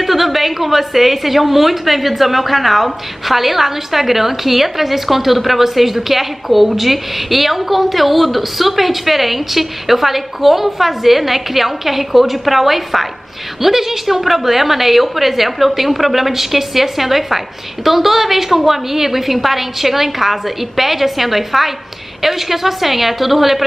Tudo bem com vocês? Sejam muito bem-vindos ao meu canal. Falei lá no Instagram que ia trazer esse conteúdo pra vocês do QR Code e é um conteúdo super diferente. Eu falei como fazer, né, criar um QR Code pra Wi-Fi. Muita gente tem um problema, né? Eu, por exemplo, eu tenho um problema de esquecer a senha do Wi-Fi. Então, toda vez que algum amigo, enfim, parente chega lá em casa e pede a senha do Wi-Fi, eu esqueço a senha, é todo um rolê pra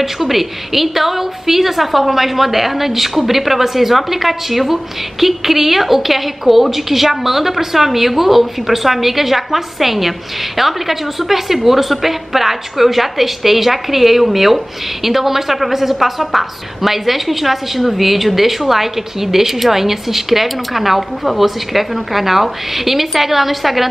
descobrir. Então eu fiz essa forma mais moderna, descobri pra vocês um aplicativo que cria o QR Code que já manda pro seu amigo, ou enfim, pra sua amiga já com a senha. É um aplicativo super seguro, super prático, eu já testei, já criei o meu, então vou mostrar pra vocês o passo a passo. Mas antes de continuar assistindo o vídeo, deixa o like aqui, deixa o joinha, se inscreve no canal, por favor, se inscreve no canal e me segue lá no Instagram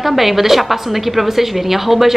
também, vou deixar passando aqui pra vocês verem, arroba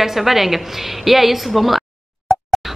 E é isso, vamos lá.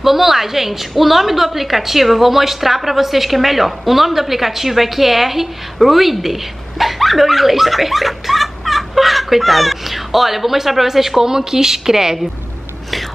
Vamos lá, gente. O nome do aplicativo eu vou mostrar pra vocês que é melhor. O nome do aplicativo é QR Reader. Meu inglês tá perfeito. Coitado. Olha, eu vou mostrar pra vocês como que escreve.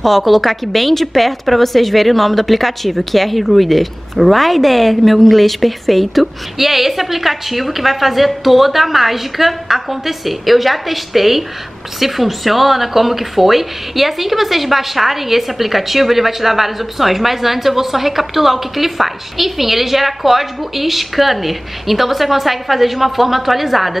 Ó, colocar aqui bem de perto pra vocês verem o nome do aplicativo, QR Reader. Rider, meu inglês perfeito. E é esse aplicativo que vai fazer toda a mágica acontecer. Eu já testei se funciona, como que foi. E assim que vocês baixarem esse aplicativo, ele vai te dar várias opções. Mas antes eu vou só recapitular o que, que ele faz. Enfim, ele gera código e scanner. Então você consegue fazer de uma forma atualizada.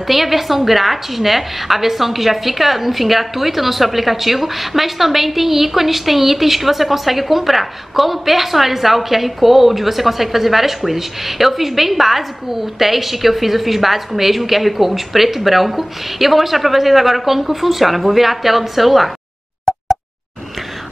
Tem a versão grátis, né? A versão que já fica, enfim, gratuita no seu aplicativo. Mas também tem ícones, tem itens que você consegue comprar. Como personalizar o QR Code, você consegue fazer várias coisas. Eu fiz bem básico o teste que eu fiz, eu fiz básico mesmo, QR Code preto e branco. E eu vou mostrar pra vocês agora como que funciona. Vou virar a tela do celular.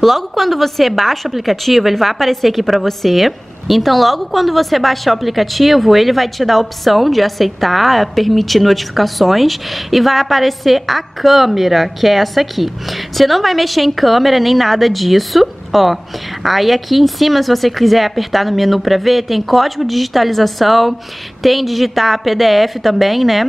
Logo quando você baixa o aplicativo, ele vai aparecer aqui pra você. Então, logo quando você baixar o aplicativo, ele vai te dar a opção de aceitar, permitir notificações e vai aparecer a câmera, que é essa aqui. Você não vai mexer em câmera nem nada disso, Ó, aí aqui em cima, se você quiser apertar no menu para ver, tem código de digitalização, tem digitar PDF também, né?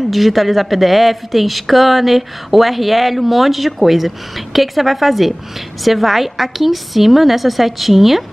Digitalizar PDF, tem scanner, URL, um monte de coisa. O que, que você vai fazer? Você vai aqui em cima, nessa setinha,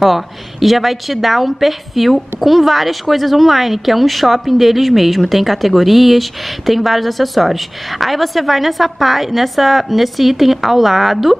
ó, e já vai te dar um perfil com várias coisas online, que é um shopping deles mesmo, tem categorias, tem vários acessórios. Aí você vai nessa, nessa nesse item ao lado,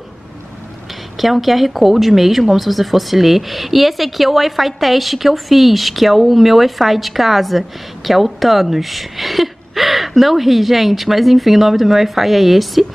que é um QR Code mesmo, como se você fosse ler. E esse aqui é o Wi-Fi teste que eu fiz, que é o meu Wi-Fi de casa, que é o Thanos. Não ri, gente, mas enfim, o nome do meu Wi-Fi é esse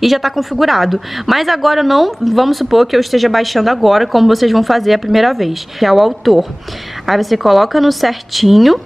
e já tá configurado. Mas agora não, vamos supor que eu esteja baixando agora, como vocês vão fazer a primeira vez, que é o autor. Aí você coloca no certinho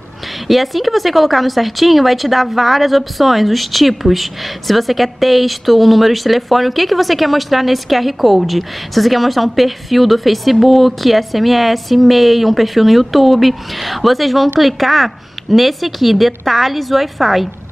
e assim que você colocar no certinho, vai te dar várias opções, os tipos. Se você quer texto, um número de telefone, o que, que você quer mostrar nesse QR Code. Se você quer mostrar um perfil do Facebook, SMS, e-mail, um perfil no YouTube. Vocês vão clicar nesse aqui, detalhes Wi-Fi.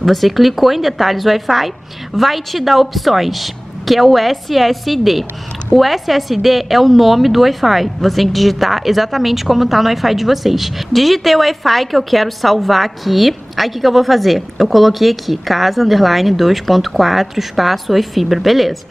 Você clicou em detalhes Wi-Fi, vai te dar opções que é o SSD. O SSD é o nome do Wi-Fi. Você tem que digitar exatamente como tá no Wi-Fi de vocês. Digitei o Wi-Fi que eu quero salvar aqui. Aí o que, que eu vou fazer? Eu coloquei aqui, casa, underline 2.4, espaço, oi fibra, beleza.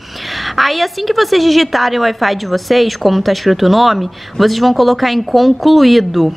Aí assim que vocês digitarem o Wi-Fi de vocês, como tá escrito o nome, vocês vão colocar em concluído.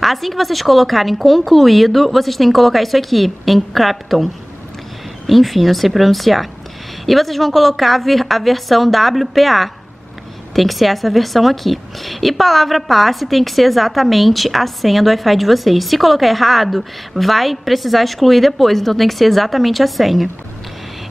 Assim que vocês colocarem concluído, vocês têm que colocar isso aqui, em Crapton. Enfim, não sei pronunciar. E vocês vão colocar a versão WPA. Tem que ser essa versão aqui. E palavra passe tem que ser exatamente a senha do Wi-Fi de vocês. Se colocar errado, vai precisar excluir depois. Então tem que ser exatamente a senha.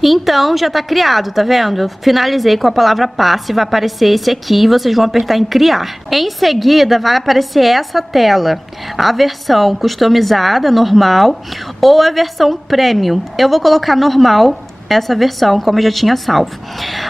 Então já tá criado, tá vendo? Finalizei com a palavra passe, vai aparecer esse aqui e vocês vão apertar em criar. Em seguida vai aparecer essa tela, a versão customizada, normal, ou a versão premium. Eu vou colocar normal essa versão, como eu já tinha salvo.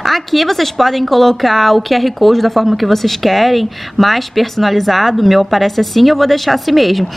Aqui vocês podem colocar o QR Code da forma que vocês querem, mais personalizado, o meu aparece assim, eu vou deixar assim mesmo.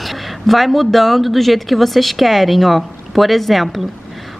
Vai mudando do jeito que vocês querem, ó. Por exemplo,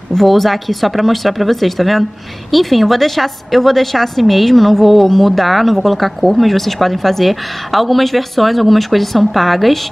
vou usar aqui só pra mostrar pra vocês, tá vendo? Enfim, eu vou deixar, eu vou deixar assim mesmo, não vou mudar, não vou colocar cor, mas vocês podem fazer. Algumas versões, algumas coisas são pagas.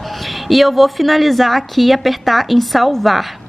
E eu vou finalizar aqui e apertar em salvar.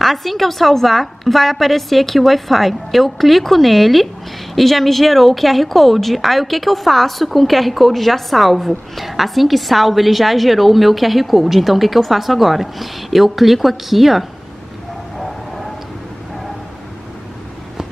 Assim que eu salvar, vai aparecer aqui o Wi-Fi. Eu clico nele e já me gerou o QR Code. Aí o que, que eu faço com o QR Code já salvo? Assim que salvo, ele já gerou o meu QR Code. Então o que, que eu faço agora? Eu clico aqui, ó.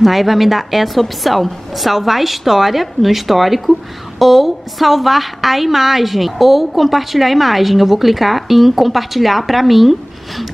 Aí vai me dar essa opção: salvar a história no histórico ou salvar a imagem ou compartilhar a imagem. Eu vou clicar em compartilhar para mim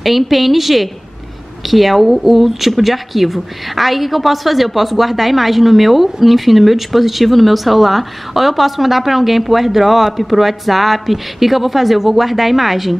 em PNG, que é o, o, tipo de arquivo. Aí o que, que, eu posso fazer? Eu posso guardar a imagem no meu, enfim, no meu dispositivo, no meu celular, ou eu posso mandar para alguém pro AirDrop, pro WhatsApp. O que, que eu vou fazer? Eu vou guardar a imagem.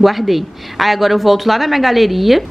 Guardei. Aí agora eu volto lá na minha galeria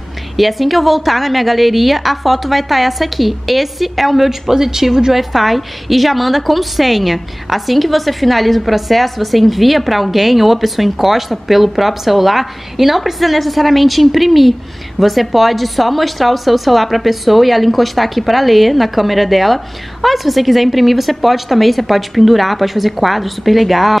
e assim que eu voltar na minha galeria, a foto vai estar tá essa aqui. Esse é o meu dispositivo de Wi-Fi e já manda com senha. Assim que você finaliza o processo, você envia para alguém ou a pessoa encosta pelo próprio celular e não precisa necessariamente imprimir. Você pode só mostrar o seu celular para a pessoa e ela encostar aqui para ler na câmera dela. Ou se você quiser imprimir, você pode também, você pode pendurar, pode fazer quadros, super legal.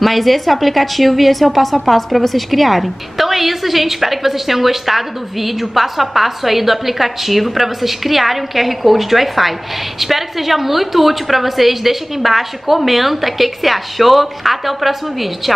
Mas esse é o aplicativo e esse é o passo a passo para vocês criarem. Então é isso, gente. Espero que vocês tenham gostado do vídeo passo a passo aí do aplicativo para vocês criarem um QR Code de Wi-Fi. Espero que seja muito útil para vocês. Deixa aqui embaixo, comenta o que, que você achou. Até o próximo vídeo. Tchau!